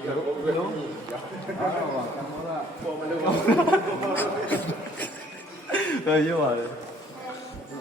ဒီကတော့ဘုရားကိုပေါ်မလို့ပါရောရတယ်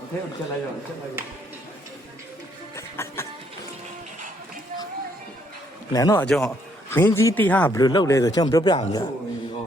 အဲဒါချက်လိုက်ရအောင်ချက်လိုက်ရအောင်နန်းတော့အကျောင်းမင်းကြီးတီဟာဘယ်လိုလုပ်လဲဆိုကျွန်တော်ပြောပြအောင်ကြာ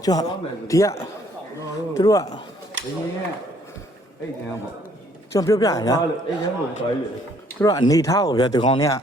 ကျွန်တော်ဒီကသူတို့ကဒီနေ့အဲ့ဒီကပေါ့ကျွန်တော်ပြောပြအောင်ကြာအဲ့ဒီကပေါ့ဆိုရည်သူတို့ကအနေထားကိုဗျာဒီကောင်เนี่ย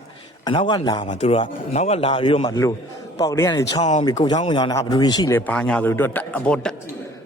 အနောက်ကလာမှာသူတို့ကအနောက်ကလာပြီးတော့မှလို့ ပေါက်လေးကနေချောင်းပြီးကိုချောင်းကိုချောင်းနဲ့ဟာဘယ်လိုရှိလဲဘာညာဆိုတော့တိုက်အပေါ်တက်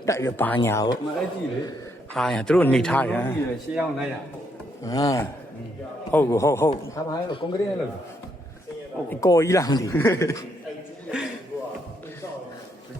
တိုက်ရဘာညာဟုတ်မလိုက်ကြည့်လေဟာညာသူတို့နေထားတယ်ရှေးအောင်လိုက်ရအာဟုတ်ကိုဟုတ်ဟုတ်ဟာဘာလဲကွန်ကရစ်နဲ့လို့အကော်ကြီးလားမသိဘူး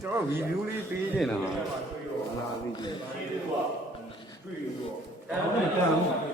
ကျွန်တော် review လေးပေးနေတာလားလာပြီတွေ့တော့တွေ့တော့အဲ့ဒါတွေ့တော့အကောင်လုံး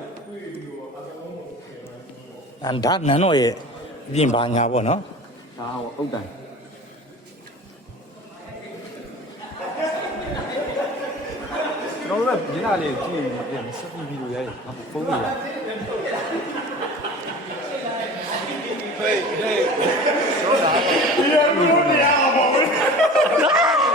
အန်ဒါနန်တော့ရဲ့ပြင်ပါညာပေါ့နော်ဒါဟုတ်အုတ်တန် ကမျက်နှာလေးကြည့်ရင်ပြန်စက်ပြီးလို့ရတယ်။ဖုန်းကြီးရ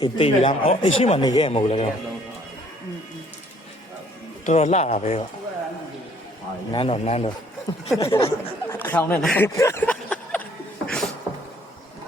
အေးတေးပြီလားဟောအရှိမနေခဲ့မဟုတ်လားတော့တော်တော်လာတာပဲတော့နန်းတော့နန်းတော့ ထောင်နဲ့နော်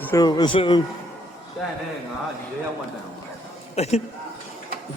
ဆိုဆို။တဲ့နဲ့ငါဒီလေးရောက်မှတန်အောင်။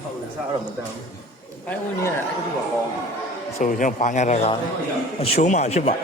ဟုတ်လားစားတော့မတန်ဘူး။အဲဝင်နေရအဲ့ဒီကကောင်း။ဆိုကျွန်တော်ဘာညာတာကအရှိုးမှာဖြစ်ပါ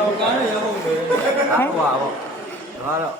တော့ကားရဟုတ်တယ်။ဒါတော့ပါပေါ့။ဒါတော့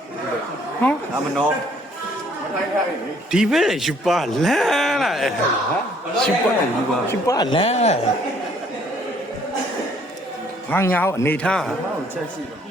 ဟမ်ဒါမနောဒီဘက်ယူပါလန်းလာတယ်ယူပါယူပါလန်း ဘာညာအနေထားဘာလို့ချက်ရှိတော့။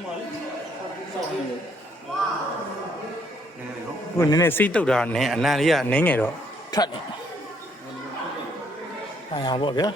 ခုနည်းနည်းစိတ်တုတ်တာနဲ့အနံလေးကနင်းငယ်တော့ထတ်နေဟာရပါဗျာ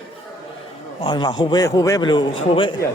ဟောဒီမှာဟိုဘဲဟိုဘဲဘယ်လိုဟိုဘဲဟမ်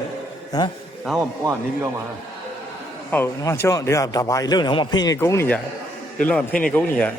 ဒါမှဟိုကနေပြီးတော့မှာဟုတ်ဒီမှာကျွန်တော်ဒီကဒါဘာကြီးလုံးနေဟိုမှာဖင်နေကုန်းနေကြတယ်ဒီလုံးဖင်နေကုန်းနေရတယ်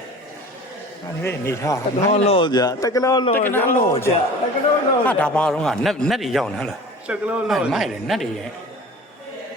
အဲ့ဒီနေထားနော်လို့ကြာတက်ကလောလို့တကနာလို့ကြာတက်ကလောလို့ဟာဒါဘာတော့ကနက်နက်တွေရောက်နေလား တက်ကလောအဲ့လို့မိုက်လေနက်တွေရဲ့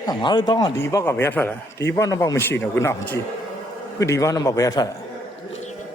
ဟာငါတို့တော့ဒီဘောက်ကဘယ်ထွက်လာဒီဘောက်နှစ်ဘောက်မရှိတော့ခုနောက်ကြည့်ခုဒီဘောက်နှစ်ဘောက်ဘယ်ထွက်လာ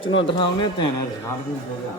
ကျွန်တော်တထောင်နဲ့တင်တဲ့စကားတစ်ခုပြောပြ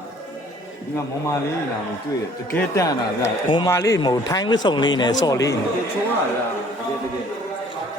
ဒီမှာမော်မာလေးလာလို့တွေ့တကယ်တန်တာဗျာဟိုမာလေးမဟုတ်ထိုင်းဝစ်စုံလေးနဲ့စော်လေးနဲ့ချိုးလာတာတကယ်တကယ်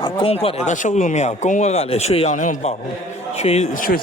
အကုန်းခွက်တယ်ဒါရှုပ်လို့မရဘူးကုန်းခွက်ကလည်းရွှေရောင်လည်းမပေါက်ဘူးရွှေရွှေ